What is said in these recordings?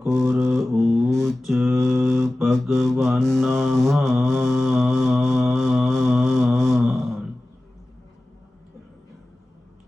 ਠਾਕੁਰ ਊਚ ਭਗਵਾਨਾ।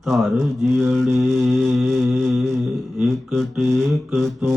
ਧਰ ਜਿੜੇ ਇਕ ਟੇਕ ਤੋਂ।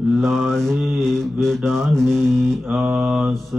ਲਾਹੇ ਵਿਡਾਨੀ ਆਸ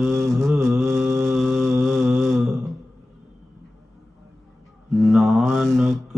ਨਾਨਕ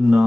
ਨਾ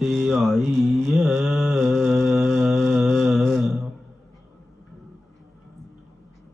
ਧਿਆਈਐ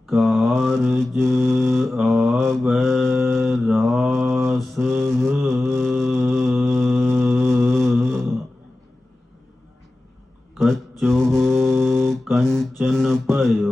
ਕਾਰਜ ਆਵੈ ਰਾਸ। ਕਚੋ ਕੰਚਨ ਭਇਓ।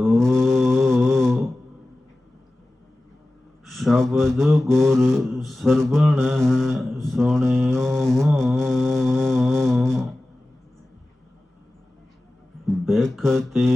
ਗੁਰ ਸਰਵਣ ਸੁਣਿਓ। ਬੇਖਤੇ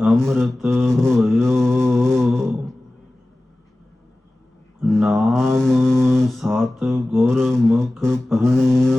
ਅੰਮ੍ਰਿਤ ਹੋਇਓ। ਨਾਮ ਸਤ ਗੁਰ ਮੁਖ ਪਹਣਿਓ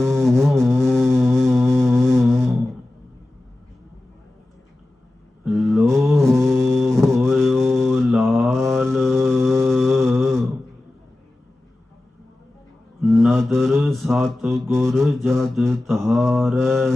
ਨਦਰ ਸਤ ਗੁਰ ਜਦ ਧਾਰੈ।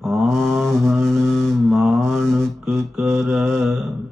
ਪਾਹਣ ਮਾਨਕ ਕਰੈ।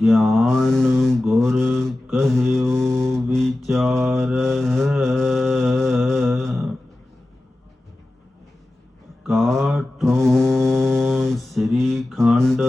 ਗਿਆਨ ਗੁਰ ਕਹਿਓ ਵਿਚਾਰ। ਹੈ ਕਾਠੋਂ ਸ੍ਰੀ ਖੰਡ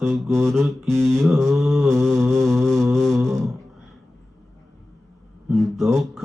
ਸਤ ਗੁਰ ਕੀਓ। ਦੁਖ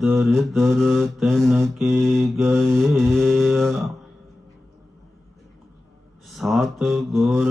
ਦਰਿਦਰ ਤਨ ਕੇ ਗਏ। ਸਤ ਗੁਰ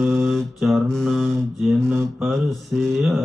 ਚਰਨ ਜਿਨ ਪਰਸਿਆ।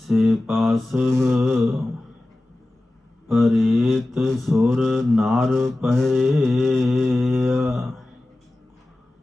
ਸੇ ਪਾਸ ਪਰੇਤ ਸੁਰ ਨਾਰ ਪਹਿਆ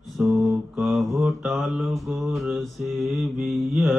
ਸੋ ਕਹੋ ਟਲ ਗੁਰ ਸੇਵੀਐ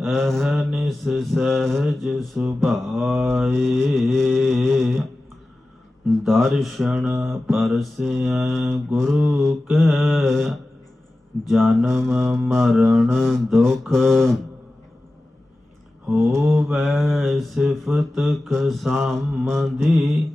ਅਹਨਿਸ ਸਹਿਜ ਸੁਭਾਏ। ਦਰਸ਼ਨ ਪਰਸਿਐ ਗੁਰੂ ਕੈ, ਜਨਮ ਮਰਨ ਦੁਖ ਹੋਵੈ ਸਿਫਤ ਖਸਾਮਦੀ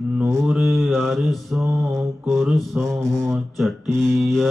ਨੂਰ ਅਰਸੋਂ ਕੁਰਸੋਂ ਚਟੀਐ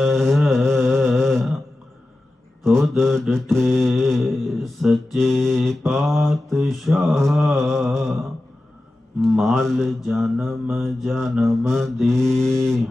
ਤੁਧ ਡਠੇ ਸੱਚੇ ਪਾਤਸ਼ਾਹ, ਮਲ ਜਨਮ ਜਨਮ ਦੀ।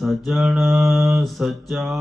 ਸਜਣ ਸੱਚਾ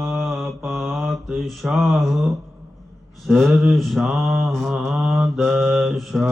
ਪਾਤਸ਼ਾਹ ਸਿਰ ਸ਼ਾਹਾਂ ਦਸ਼ਾਹ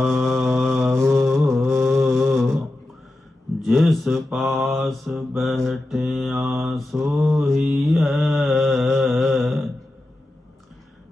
ਜਿਸ ਪਾਸ ਬੈਠਿਆ ਸੋਹੀਐ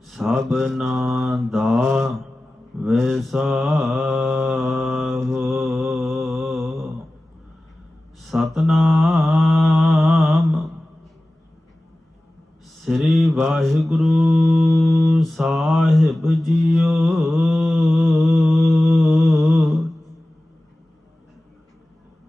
ਸਭਨਾ ਦਾ ਵੈਸਾਹੋ ਸਤਨਾਮ ਸ੍ਰੀ ਵਾਹਿਗੁਰੂ ਸਾਹਿਬ ਜੀਓ।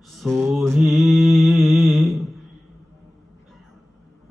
ਸੋਹੀ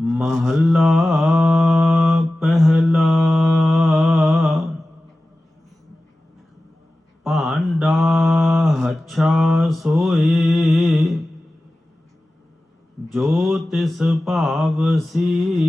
ਮਹੱਲਾ ਪਹਿਲਾ। ਭਾਂਡਾ ਹੱਛਾ ਸੋਏ। ਜੋ ਤਿਸ ਭਾਵ ਸੀ।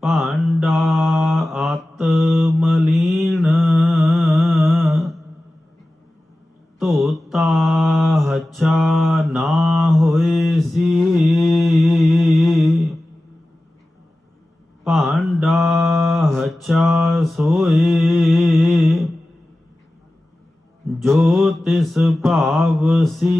ਭਾਂਡਾ ਆਤ ਮਲੀਨ ਤੋਤਾ ਹੱਛਾ ਨਾ ਹੋਏ ਸੀ। ਭਾਂਡਾ ਹੱਛਾ ਸੋਏ, ਜੋ ਤਿਸ ਭਾਵ ਸੀ।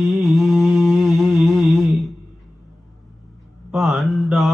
ਭਾਂਡਾ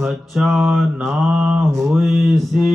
ਹਚਾ ਨਾ ਹੋਏ ਸੀ।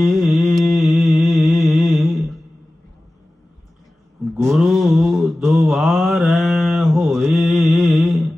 ਗੁਰੂ ਦੁਆਰੈ ਹੋਏ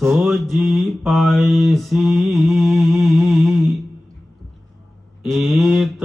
ਸੋ ਜੀ ਪਾਏ ਸੀ। ਏਤ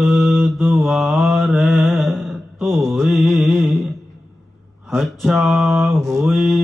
ਦੁਆਰੈ ਧੋਏ ਹਚਾ ਹੋਏ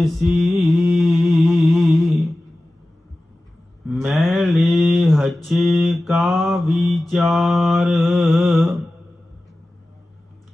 ਮੈਲੇ ਹੱਚੇ ਕਾ ਵਿਚਾਰ।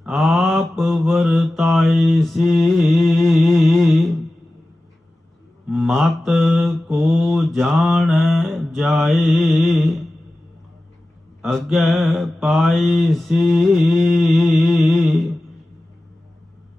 ਆਪ ਵਰਤਾਏ ਸੀ। ਮਤ ਕੋ ਜਾਣ ਜਾਏ, ਅਗੈ ਪਾਏ ਸੀ।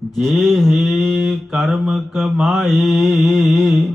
ਜਿਹੇ ਕਰਮ ਕਮਾਏ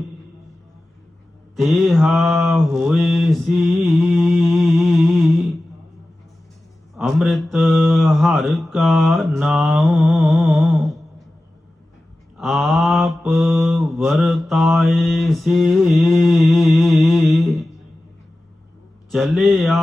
ਤੇਹਾ ਹੋਏ ਸੀ। ਅੰਮ੍ਰਿਤ ਹਰ ਕਾ ਨਾਮ ਆਪ ਵਰਤਾਏ ਸੀ। ਚਲਿਆ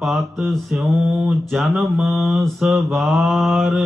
ਪਤ ਸਿਉ ਜਨਮ ਸਵਾਰ,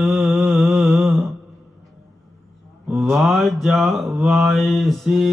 ਵਾਜਾ ਵਾਏ ਸੀ।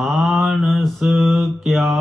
ਮਾਨਸ ਕਿਆ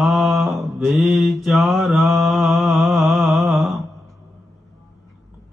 ਵਿਚਾਰਾ?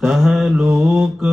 ਤਹ ਲੋਕ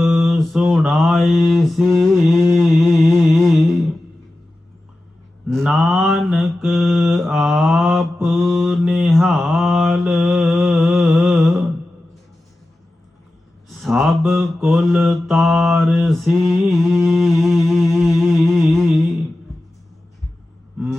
ਸੁਣਾਏ ਸੀ। ਨਾਨਕ ਆਪ ਨਿਹਾਲ। ਸਭ ਕੁਲ ਤਾਰ ਸੀ।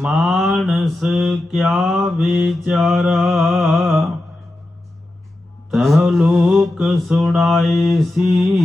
ਮਾਨਸ ਕਿਆ ਵਿਚਾਰਾ? ਤਹ ਲੋਕ ਸੁਣਾਏ ਸੀ।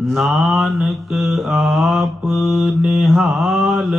ਨਾਨਕ ਆਪ ਨਿਹਾਲ।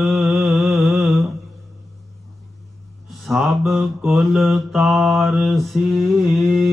ਸਭ ਕੁਲ ਤਾਰ ਸੀ।